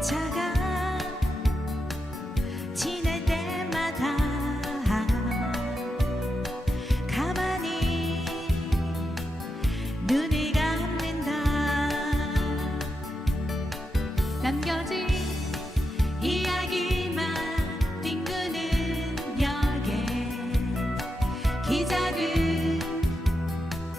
찾아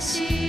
しい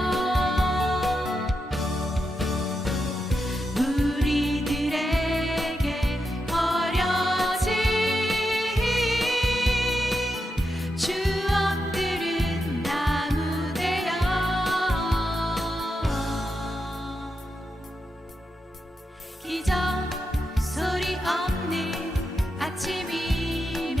아침이면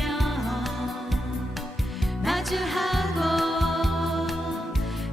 마주하고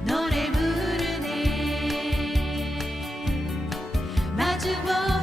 노래 부르네. 마주보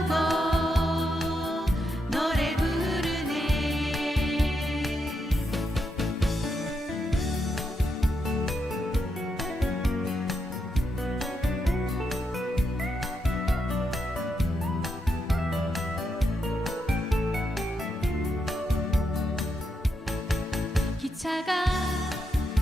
기차가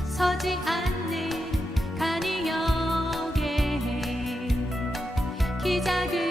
서지 않는 간이역에 기자들